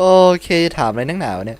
โอเคถามอะไรนักหนาวเนี่ย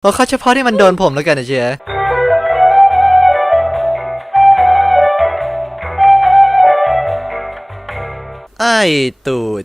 เอาเข้าเฉพาะที่มันโดนผมแล้วกันนะเจ๊ไอ้ตูด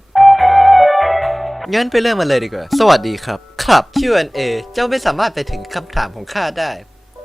งั้นไปเริ่มมันเลยดีกว่า สวัสดีครับ ครับ Q&A เจ้าไม่สามารถไปถึงคำถามของข้าได้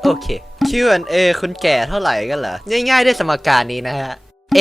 โอเค Q&A คุณแก่เท่าไหร่กันเหรอ ง่ายๆด้วยสมการนี้นะฮะ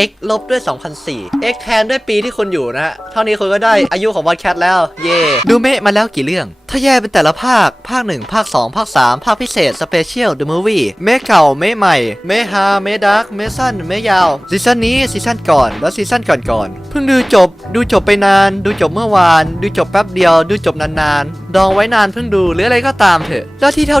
x ลบด้วย 2004 x แทนด้วยปีที่คุณอยู่นะฮะ เท่านี้คุณก็ได้อายุของวอดแคทแล้ว เย่ดูเมะมาแล้วกี่เรื่อง ถ้าแยกเป็นแต่ละภาค ภาค 1 ภาค 2 ภาค 3 ภาคพิเศษ สเปเชียลเดอะมูฟวี่เมเก่าเมใหม่ เมฮาเมดาร์กเมสั้นเมยาว ซีซั่นนี้ ซีซั่นก่อน แล้วซีซั่นก่อนๆ เพิ่งดูจบ ดูจบไปนาน ดูจบเมื่อวาน ดูจบแป๊บเดียว ดูจบนานๆ ดองไว้นานเพิ่งดูหรืออะไรก็ตามเถอะ แล้วที่เท่า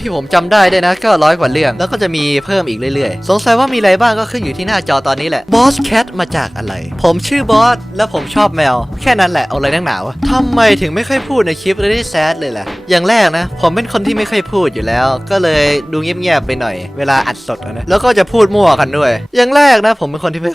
ที่ผมจำได้ด้วยนะ ก็ร้อยกว่าเรื่อง แล้วก็จะมีเพิ่มอีกเรื่อยๆ สงสัยว่ามีอะไรบ้างก็ขึ้นอยู่ที่หน้าจอตอนนี้แหละ บอสแคทมาจากอะไร ผมชื่อบอสและผมชอบแมว แค่นั้นแหละ เอาอะไรนักหนาวทำไมถึงไม่ค่อยพูดในคลิปเลยแซดเลยล่ะ อย่างแรกนะ ผมเป็นคนที่ไม่ค่อยพูดอยู่แล้ว ก็เลยดูเงียบๆไปหน่อย เวลาอัดสดนะ แล้วก็จะพูดมั่วกันด้วย อย่างแรกนะ ผมเป็นคนที่ไม่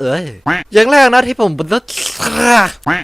เอ้ย อย่างแรกนะที่ผมเป็น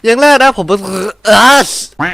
อย่างแรกนะผมเป็นเออ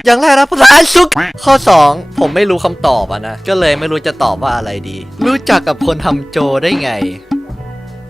อย่างแรกนะผมร้านซุก ข้อ 2 ผมไม่รู้คำตอบอะนะ ก็เลยไม่รู้จะตอบว่าอะไรดี รู้จักกับคนทำโจได้ไง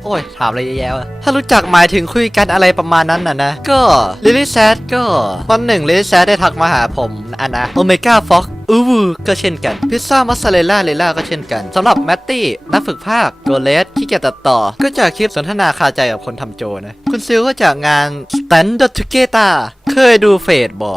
อ้ย ถามอะไรเยอะแยะวะถ้ารู้จักหมายถึงคุยกันอะไรประมาณนั้นน่ะนะ ก็ลิลี่แซดก็วันหนึ่งลิลี่แซดได้ทักมาหาผมอันนะโอเมก้าฟ็อกอูวูก็เช่นกัน พิซซ่ามัสซาเรลล่าเลล่าก็เช่นกันสำหรับแมตตี้นักฝึกภาคโกเลสขี้เกียจตัดต่อ ก็จากคลิปสนทนาคาใจกับคนทำโจนะ คุณซิลก็จากงาน Stand Together เคยดูเฟดบอ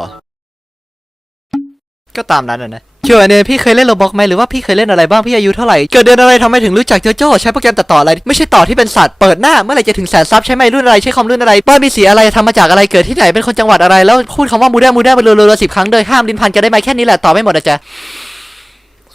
ก็ตามนั้นนะ นะเชื่อเนี่ยพี่เคยเล่นโรบอกไหมหรือว่าพี่เคยเล่นอะไรบ้างพี่อายุเท่าไหร่เกิดเดือนอะไรทำไมถึงรู้จักโจโจ้ใช้โปรแกรมตัดต่ออะไรไม่ใช่ต่อที่เป็นสัตว์เปิดหน้าเมื่อไหร่จะถึงแสนซับใช้ไมค์รุ่นอะไรใช้คอมรุ่นอะไรบ้านมีสีอะไรทำมาจากอะไรเกิดที่ไหนเป็นคนจังหวัดอะไรแล้วพูดคำว่ามูด้ามูด้าไปรัวๆสิบครั้งโดยห้ามลิ้นพันกันได้ไหมแค่นี้แหละตอบไม่หมดอะจ๊ะ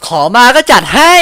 ขอมาก็จัดให้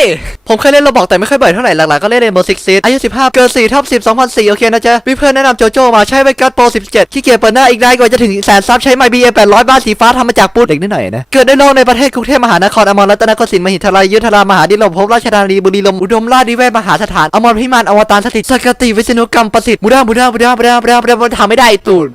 ผมเคยเล่นโรบอกแต่ไม่ค่อยบ่อยเท่าไหร่หลักๆก็เล่นเรนโบว์ซิกซิอายุ 15 เกิน4ทับ10 2004 โอเคนะจ๊ะมีเพื่อนแนะนำโจโจ้มาใช้ไวกัสโปร 17 ขี้เกียจเปิดหน้าอีกได้กว่าจะถึงแสนซับใช้ไมค์บีเอ800 บ้านสีฟ้าทำมาจากปูนเด็กนิดหน่อยนะ เกิดในโลกในประเทศกรุงเทพมหานครอมรรัตนโกสินทร์มหิทรายยุทธรามหาดิลมภพราชธานีบุรีลมอุดมราชนิเวศมหาสถานอมรพิมานอวตารสถิตสกติวิษณุกรรมประสิทธิ์มุดามุดามุดามุดามุด้ามุด้าทำไม่ได้ตูด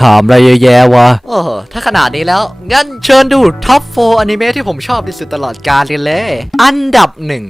ถามอะไรเยอะแยะวะโอ้ถ้าขนาดนี้แล้ว งั้นเชิญดูท็อป4อนิเมะที่ผมชอบที่สุดตลอดกาลกันเลย อันดับหนึ่ง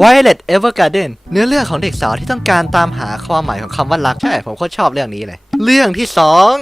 Violet Evergarden เนื้อเรื่องของเด็กสาวที่ต้องการตามหาความหมายของคำว่ารัก ใช่ ผมโคตรชอบเรื่องนี้เลย เรื่องที่สอง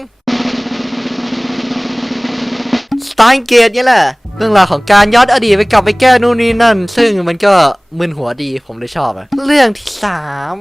สไตน์เกตเนี่ยแหละ เรื่องราวของการย้อนอดีตไปกลับไปแก้นู่นนี่นั่น ซึ่งมันก็มึนหัวดีผมเลยชอบอะเรื่องที่สาม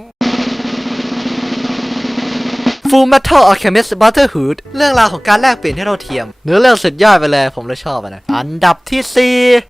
Full Metal Alchemist Brotherhood เรื่องราวของการแลกเปลี่ยนที่เราเทียม เนื้อเรื่องสุดยอดไปเลยผมเลยชอบอะนะ อันดับที่ 4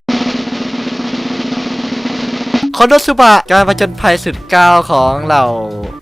คอนโดซุบะการประจนภัยสุดกาวของเรา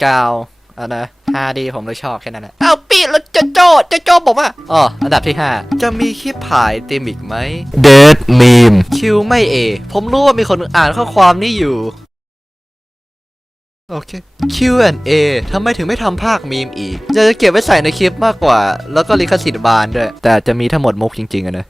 กาวอะนะฮาดีผมเลยชอบแค่นั้นแหละอ้าวปีแล้วโจโจโจโจบอกว่าอ๋ออันดับที่ 5 จะมีคลิปผายเต็มอีกไหม Dead Meme คิวไม่เอ ผมรู้ว่ามีคนอ่านข้อความนี้อยู่ โอเค Q&A ทำไมถึงไม่ทำภาคมีมอีกอยากจะเก็บไว้ใส่ในคลิปมากกว่า แล้วก็ลิขสิทธิ์บานด้วย แต่อาจจะมีทั้งหมดมุกจริงๆอะนะ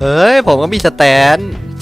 เฮ้ย ผมก็มีสแตน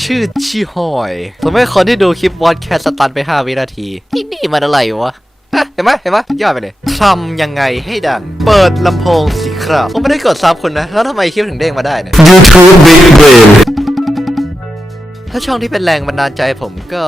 ชื่อชิฮอยทำให้คนที่ดูคลิปวอดแคสสตันไป 5 วินาที นี่นี่มันอะไรวะอะเห็นไหมเห็นไหมยอดไปเลยทำยังไงให้ดัง เปิดลำโพงสิครับ ผมไม่ได้กดซับคุณนะ แล้วทำไมคลิปถึงเด้งมาได้เนี่ย YouTube Big Brain ถ้าช่องที่เป็นแรงบันดาลใจผมก็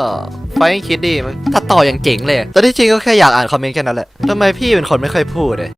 ไฟคิดดีมันตัดต่ออย่างเจ๋งเลย แต่ที่จริงก็แค่อยากอ่านคอมเมนต์แค่นั้นแหละทำไมพี่เป็นคนไม่ค่อยพูดเลย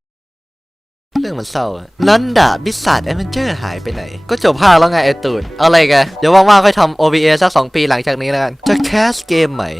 เรื่องมันเศร้าลันดาบิสซัดแอดเวนเจอร์หายไปไหน ก็จบภาคแล้วไงไอตูดอะไรกันเดี๋ยวว่างๆค่อยทำ OVA สัก 2 ปีหลังจากนี้แล้วกัน จะแคสเกมใหม่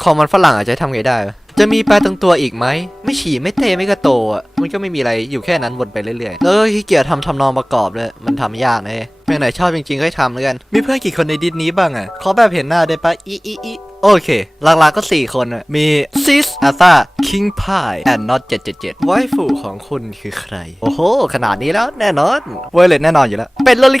คอมมันฝรั่งอาจจะทำไงได้ จะมีแปลตรงตัวอีกไหม ไม่ฉี่ไม่เตะไม่กระโตอะ มันก็ไม่มีอะไรอยู่แค่นั้นวนไปเรื่อยๆ แล้วก็ขี้เกียจทำทำนองประกอบเลย มันทำยากนะเว้ยเพลงไหนชอบจริงๆก็ให้ทำแล้วกัน มีเพื่อนกี่คนในดิสนี้บ้างอะ ขอแบบเห็นหน้าได้ปะอีอีอี โอเคหลักๆก็ 4 คนอะมีซิสอาซาคิงพายแอนนอต777ไวฟูของคุณคือใคร โอ้โห ขนาดนี้แล้วแน่นอนเวเลตแน่นอนอยู่แล้ว เป็นโลลิ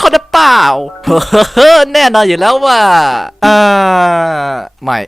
คอนหรือเปล่าแน่นอนอยู่แล้วว่าอ่าไม่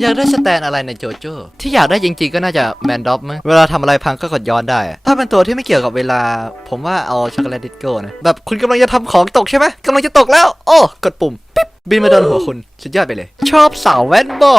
อยากได้สแตนอะไรในโจโจ้ที่อยากได้จริงๆก็น่าจะแมนด็อปมั้งเวลาทำอะไรพังก็กดย้อนได้อะถ้าเป็นตัวที่ไม่เกี่ยวกับเวลา ผมว่าเอาช็อกโกแลตดิสโก้นะ แบบคุณกำลังจะทำของตกใช่ไหมกำลังจะตกแล้ว โอ้ กดปุ่มปิ๊บ บินมาโดนหัวคุณสุดยอดไปเลย ชอบสาวแว่นบอ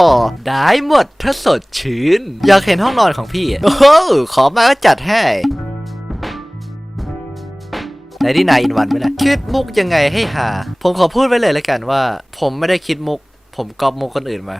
ได้หมดถ้าสดชื่น อยากเห็นห้องนอนของพี่ โอ้โหขอมาก็จัดให้ในที่นายอินวันไหมนะคิดมุกยังไงให้หา ผมขอพูดไว้เลยแล้วกันว่า ผมไม่ได้คิดมุก ผมกอปมุกคนอื่นมา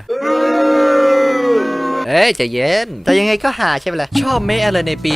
เอ้ยใจเย็น แต่ยังไงก็หาใช่ไหมล่ะ ชอบเมะอะไรในปี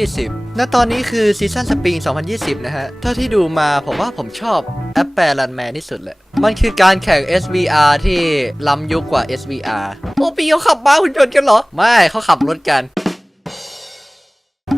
2020 ณ ตอนนี้คือซีซั่นสปริง 2020 นะฮะ เท่าที่ดูมาผมว่าผมชอบแอปแปรลันแมนที่สุดเลย มันคือการแข่ง SVR ที่ล้ำยุคกว่า SVR โอ้ปีเขาขับม้าหุ่นยนต์กันเหรอ ไม่เขาขับรถกัน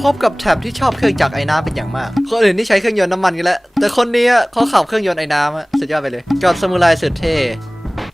พบกับแท็บที่ชอบเครื่องจักรไอ้น้ำเป็นอย่างมาก คนอื่นที่ใช้เครื่องยนต์น้ำมันกันแล้ว แต่คนนี้เขาขับเครื่องยนต์ไอ้น้ำอะสุดยอดไปเลย จอดสมุไรสุดเท่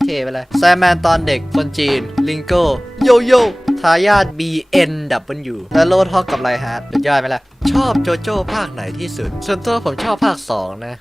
เท่ไปเลยแซมแมนตอนเด็ก คนจีน ลิงโก้ โยโย่ทายาท BNW และโลดทอกกับไลฮาร์ดสุดยอดไปละชอบโจโจ้ภาคไหนที่สุด ส่วนตัวผมชอบภาค 2 นะ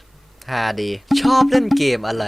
ฮาดี ชอบเล่นเกมอะไร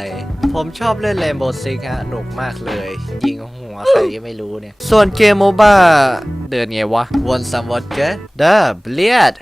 ผมชอบเล่น Rainbow Six ฮะหนุกมากเลย ยิงหัวใครก็ไม่รู้เนี่ย ส่วนเกมโมบ้า เดินไงวะ วนซัมวอตเกเด้อเบลียด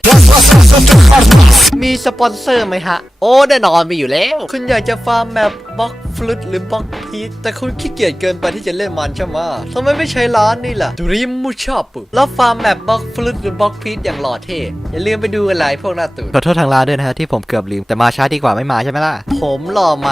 มีสปอนเซอร์ไหมฮะ โอ้แน่นอนมีอยู่แล้ว คุณอยากจะฟาร์มแมปบล็อกฟลุตหรือบล็อกพีทแต่คุณขี้เกียจเกินไปที่จะเล่นมันใช่ไหมทำไมไม่ใช้ร้านนี่ล่ะดรีมมูชอปแล้วฟาร์มแมปบล็อกฟลุตหรือบล็อกพีทอย่างหล่อเท่อย่าลืมไปดูอะไรพวกหน้าตูดขอโทษทางร้านด้วยนะฮะที่ผมเกือบลืมแต่มาช้าดีกว่าไม่มาใช่ไหมล่ะ ผมหล่อไหม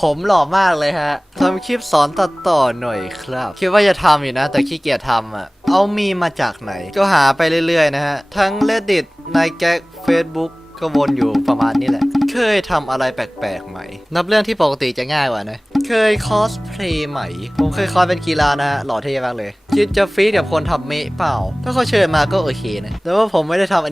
ผมหล่อมากเลยฮะทำคลิปสอนตัดต่อหน่อยครับ คิดว่าจะทำอยู่นะ แต่ขี้เกียจทำอะ เอามีมาจากไหน ก็หาไปเรื่อยๆนะฮะ ทั้ง Reddit ในแก๊ก Facebook ก็วนอยู่ประมาณนี้แหละ เคยทำอะไรแปลกๆไหม นับเรื่องที่ปกติจะง่ายกว่านะ เคยคอสเพลย์ไหม ผมเคยคอสเป็นกีฬานะฮะ หล่อเท่มากเลย คิดจะฟีดกับคนทำเมะเปล่า ถ้าเขาเชิญมาก็โอเคนะ แต่ว่าผมไม่ได้ทำแอ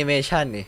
นิเมชันนี่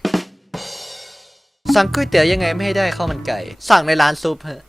สั่งก๋วยเตี๋ยวยังไงไม่ให้ได้ข้าวมันไก่ สั่งในร้านซุปฮะ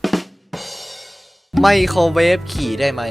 ไมโครเวฟขี่ได้ไหม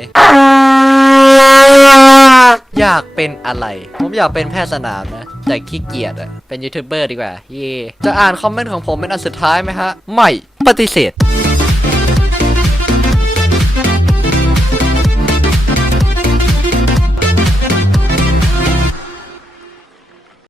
อยากเป็นอะไร ผมอยากเป็นแพทย์สนามนะ แต่ขี้เกียจอะเป็นยูทูบเบอร์ดีกว่าเย่จะอ่านคอมเมนต์ของผมเป็นอันสุดท้ายไหมฮะ ไม่ ปฏิเสธ